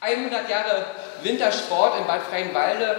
100 Jahre Wintersport in Bad Freienwalde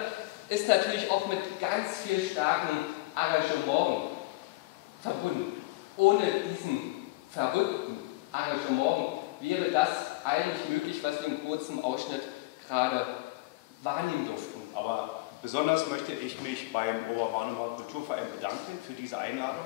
ist natürlich auch mit ganz viel starkem Engagement verbunden. Ohne diesen verrückten Engagement wäre das eigentlich möglich, was wir im kurzen Ausschnitt gerade wahrnehmen durften. Aber besonders möchte ich mich beim Oberwarnummer Kulturverein bedanken für diese Einladung,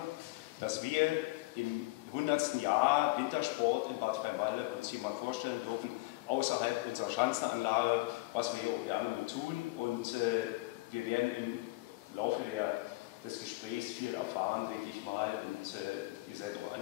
dass wir im 100. Jahr Wintersport in Bad Freienwalde uns hier mal vorstellen dürfen, außerhalb unserer Schanzenanlage, was wir hier auch gerne tun. Und äh, wir werden im Laufe der, des Gesprächs viel erfahren, denke ich mal. Und äh, ihr seid auch an,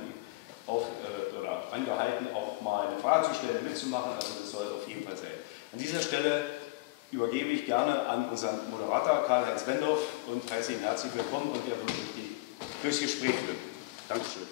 auf, äh, angehalten, auch mal eine Frage zu stellen, mitzumachen. Also das soll auf jeden Fall sein. An dieser Stelle übergebe ich gerne an unseren Moderator Karl-Heinz Wendorf und heiße ihn herzlich willkommen und er wird durch die, Gespräch führen. Dankeschön.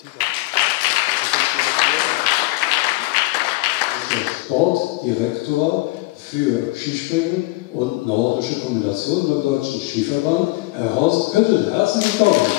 Sportdirektor für Skispringen und nordische Kombination beim Deutschen Skiverband, Herr Horst Köttel. Herzlich willkommen.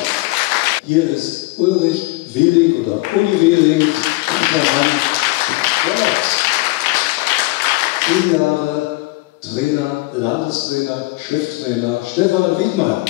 Hier ist Ulrich Wehling oder Uli Wehling, Zehn Jahre Trainer, Landestrainer, Cheftrainer Stefan Wiedmann.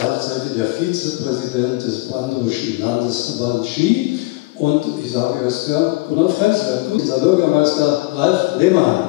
Gleichzeitig der Vizepräsident des Brandenburgischen Landesverbands Ski und ich sage es ja, Gunnar Frenzler, unser Bürgermeister Ralf Lehmann.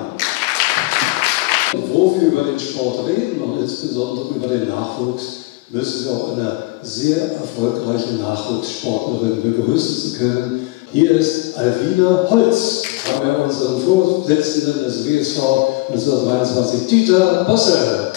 Wo wir über den Sport reden und insbesondere über den Nachwuchs, müssen wir auch eine sehr erfolgreiche Nachwuchssportlerin begrüßen zu können. Hier ist Alvina Holz, haben wir unseren Vorsitzenden des WSV 1923, Dieter Bosse.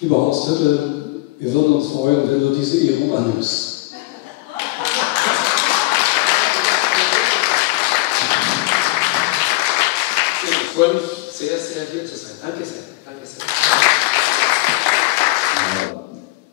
Lieber Horst Hüttel, wir würden uns freuen, wenn du diese Ehrung annimmst. Freue mich sehr, sehr hier zu sein. Danke sehr. Danke sehr.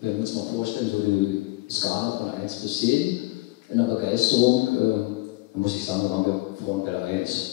Wenn wir uns mal vorstellen, so die Skala von 1 bis 10 in der Begeisterung, äh, muss ich sagen, da waren wir vorhin bei der 1.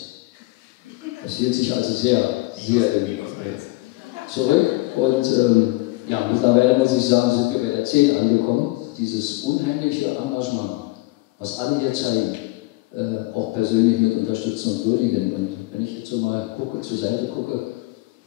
Das hielt sich also sehr, sehr zurück. Und ähm, ja, mittlerweile muss ich sagen, sind wir bei der 10 angekommen. Dieses unheimliche Engagement, was alle hier zeigen, äh, auch persönlich mit unterstützen und würdigen. Und wenn ich jetzt so mal gucke, zur Seite gucke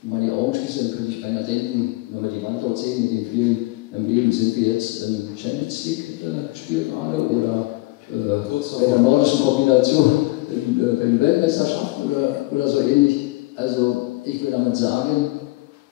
und mal die Augen schließe, dann könnte ich beinahe denken, wenn wir die Wand dort sehen mit den vielen im Leben, sind wir jetzt im Champions League-Spiel äh, gerade oder äh, bei der nordischen Kombination in, äh, den Weltmeisterschaften oder, oder so ähnlich. Also ich will damit sagen,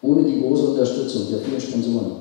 ohne die große Unterstützung der vielen Sponsoren,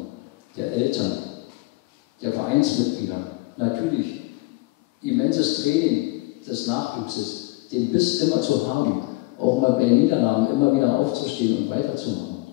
der Eltern, der Vereinsmitglieder, natürlich immenses Training, des Nachwuchses, den Biss immer zu haben, auch mal bei Niederlagen immer wieder aufzustehen und weiterzumachen,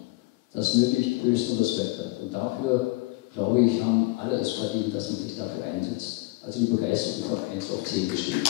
das nötigt höchsten Respekt. Und dafür, glaube ich, haben alle es verdient, dass man sich dafür einsetzt. Also die Begeisterung von 1 auf 10 besteht.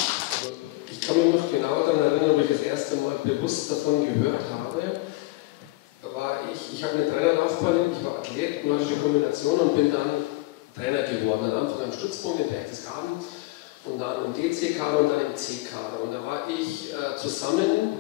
Ich kann mich noch genau daran erinnern, wo ich das erste Mal bewusst davon gehört habe, war ich, ich habe eine Trainerlaufbahn, ich war Athlet, nordische Kombination und bin dann Trainer geworden. Am Anfang am Stützpunkt in Berchtesgaden und dann im DC-Kader und dann im C-Kader. Und da war ich äh, zusammen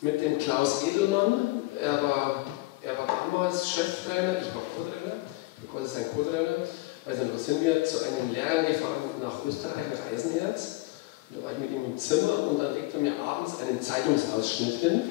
mit dem Klaus Edelmann. Er war, er war damals Cheftrainer, ich war Co-Trainer, ich war sein Co-Trainer. Also da sind wir zu einem Lehrgang gefahren nach Österreich, nach Eisenerz. Und da war ich mit ihm im Zimmer und dann legte er mir abends einen Zeitungsausschnitt hin.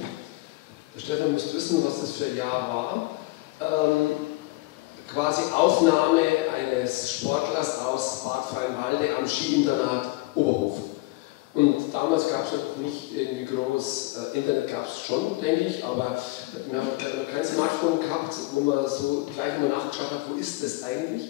Der Stefan müsste wissen, was das für ein Jahr war. Ähm, quasi Aufnahme eines Sportlers aus Bad Freienwalde am Skiinternat Oberhofen. Und damals gab es noch nicht irgendwie groß, äh, Internet gab es schon, denke ich, aber wir haben kein Smartphone gehabt, wo man so gleich mal nachgeschaut hat, wo ist das eigentlich?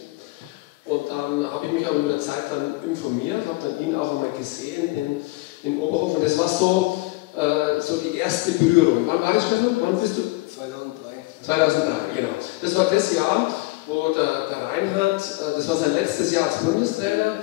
Und dann habe ich mich aber mit der Zeit dann informiert, habe dann ihn auch einmal gesehen in, in Oberhofen. Das war so, äh, so die erste Berührung. Wann war das, Stefan? Wann bist du? 2003. 2003, genau. Das war das Jahr, wo der, der Reinhard, äh, das war sein letztes Jahr als Bundestrainer,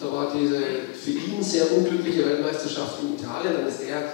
da war diese für ihn sehr unglückliche Weltmeisterschaft in Italien, dann ist er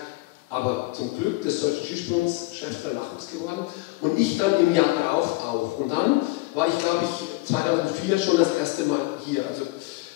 aber zum Glück des deutschen Skisprungs Chef der Nachwuchs geworden und ich dann im Jahr darauf auch. Und dann war ich, glaube ich, 2004 schon das erste Mal hier, also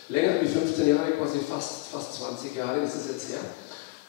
länger wie 15 Jahre, quasi fast, fast 20 Jahre ist es jetzt her.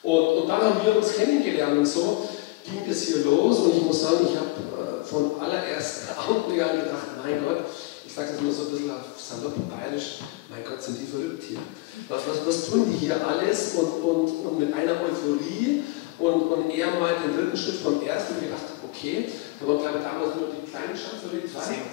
Und, und dann haben wir uns kennengelernt und so ging es hier los und ich muss sagen, ich habe äh, von allerersten Augenblick an gedacht, mein Gott, ich sage das immer so ein bisschen auf salopp bayerisch, mein Gott, sind die verrückt hier. Was, was, was tun die hier alles und, und, und mit einer Euphorie und, und er mal den dritten Schritt vom ersten und gedacht, okay, da waren glaube ich damals nur die kleinen Schanze oder die zwei.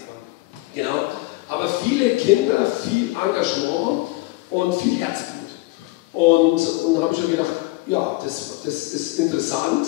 Genau. Aber viele Kinder, viel Engagement und viel Herzblut. Und, und da habe ich schon gedacht, ja, das, das ist interessant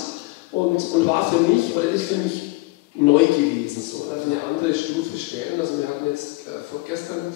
und, und war für mich, oder ist für mich neu gewesen, so, auf eine andere Stufe stellen. Also wir hatten jetzt äh, vorgestern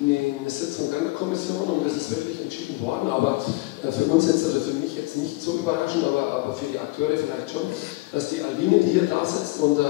eine, eine Sitzung der Kommission und das ist wirklich entschieden worden, aber äh, für uns jetzt, also für mich jetzt nicht so überraschend, aber, aber für die Akteure vielleicht schon, dass die Albine, die hier da sitzt und äh,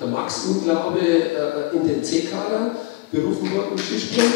der Max Unglaube äh, in den C-Kader berufen worden, Skispringen.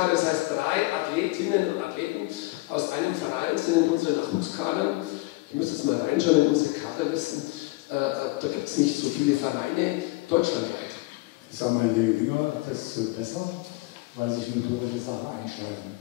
DC-Kader, das heißt drei Athletinnen und Athleten aus einem Verein sind in unsere Nachwuchskadern. Ich muss jetzt mal reinschauen in unsere Kaderlisten. Äh, äh da gibt es nicht so viele Vereine deutschlandweit. Ich sage mal, je jünger, desto besser, weil sich motorische Sachen einschleifen.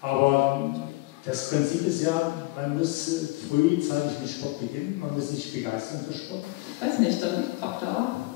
Aber das Prinzip ist ja, man muss frühzeitig mit Sport beginnen, man muss sich begeistern für Sport. Weiß nicht, dann ab da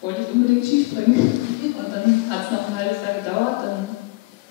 wollte ich unbedingt Skispringen. Und dann hat es noch ein halbes Jahr gedauert, dann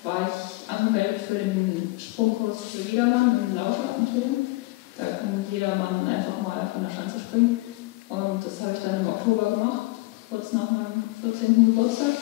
war ich angemeldet für den Sprungkurs für jedermann im Laufschattenturm. Da kann jedermann einfach mal von der Schanze springen. Und das habe ich dann im Oktober gemacht, kurz nach meinem 14. Geburtstag.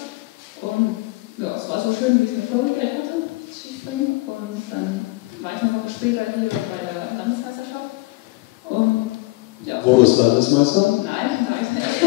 Und ja, es war so schön, wie ich es mir vorgestellt hatte, das Skispringen. Und dann war ich eine Woche später hier bei der Landesmeisterschaft. Und ja. Wo ist Landesmeister? Nein, da ich nicht.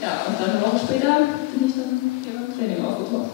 ja, und dann eine Woche später bin ich dann hier beim Training aufgetaucht.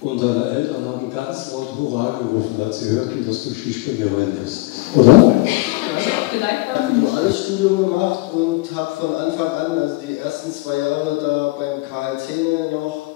Und deine Eltern haben ganz laut Hurra gerufen, als sie hörten, dass du Skispringerin bist. Oder? Ich habe ein duales Studium gemacht und habe von Anfang an, also die ersten zwei Jahre da beim KLC noch,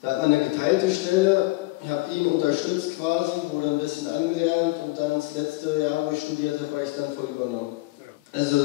da hat man eine geteilte Stelle. Ich habe ihn unterstützt quasi, wurde ein bisschen angelernt und dann das letzte Jahr, wo ich studiert habe, habe ich dann voll übernommen. Also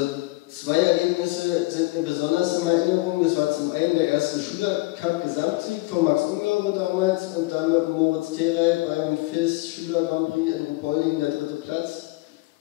Zwei Ergebnisse sind mir besonders in Erinnerung. Das war zum einen der erste Schülercup-Gesamtsieg von Max Unglaube damals und dann mit Moritz Terey beim FIS Schüler Grand Prix in Rupolding der dritte Platz,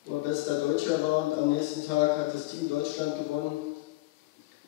wo er bester Deutscher war und am nächsten Tag hat das Team Deutschland gewonnen.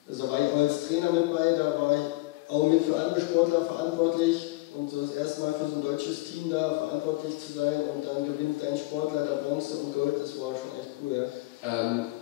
Also war ich auch als Trainer mit bei, da war ich auch mit für andere Sportler verantwortlich und so das erste Mal für so ein deutsches Team da verantwortlich zu sein und dann gewinnt ein Sportler da Bronze und Gold, das war schon echt cool. Ja. Ähm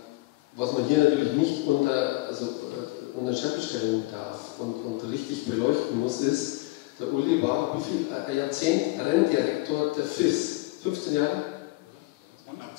was man hier natürlich nicht unter, also, äh, unter Scheffel stellen darf und, und richtig beleuchten muss, ist, der Uli war wie viel, ein Jahrzehnt Renndirektor der FIS. 15 Jahre?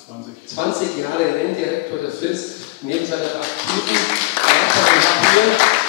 20. 20 Jahre Renndirektor der FIS, neben seiner aktiven Arbeit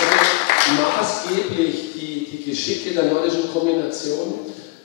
also maßgeblich die, die Geschicke der nordischen Kombination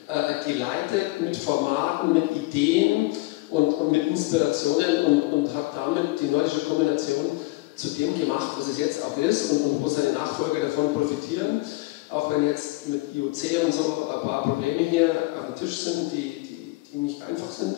äh, geleitet mit Formaten, mit Ideen, und, und mit Inspirationen und, und habe damit die nordische Kombination zu dem gemacht, was es jetzt auch ist und, und wo seine Nachfolger davon profitieren. Auch wenn jetzt mit IOC und so ein paar Probleme hier auf dem Tisch sind, die, die, die nicht einfach sind,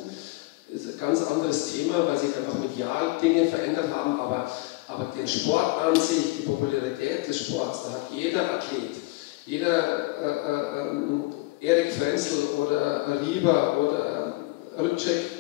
ist ein ganz anderes Thema, weil sich einfach medial Dinge verändert haben, aber, aber den Sport an sich, die Popularität des Sports, da hat jeder Athlet, jeder äh, äh, äh, Erik Frenzel oder Rieber oder Rütschek,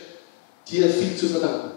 dir viel zu verdanken.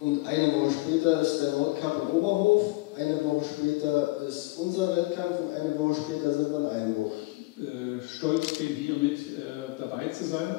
Und eine Woche später ist der Nordcup im Oberhof, eine Woche später ist unser Wettkampf und eine Woche später sind wir in Einbruch. Äh, stolz bin, hier mit äh, dabei zu sein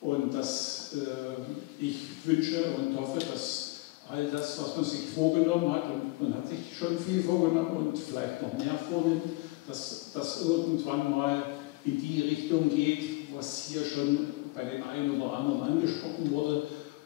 und dass äh, ich wünsche und hoffe, dass all das, was man sich vorgenommen hat, und man hat sich schon viel vorgenommen und vielleicht noch mehr vornimmt, dass das irgendwann mal in die Richtung geht, was hier schon bei den einen oder anderen angesprochen wurde,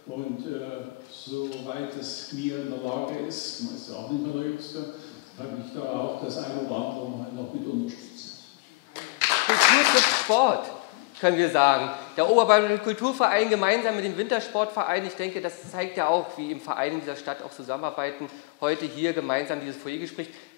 und äh, soweit das Knie in der Lage ist, man ist ja auch nicht mehr der Jüngste, kann ich da auch das eine oder andere noch mit unterstützen. Kultur Sport, können wir sagen. Der Oberbayern Kulturverein gemeinsam mit dem Wintersportverein, ich denke, das zeigt ja auch, wie im Verein in dieser Stadt auch zusammenarbeiten, heute hier gemeinsam dieses Foyer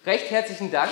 Recht herzlichen Dank.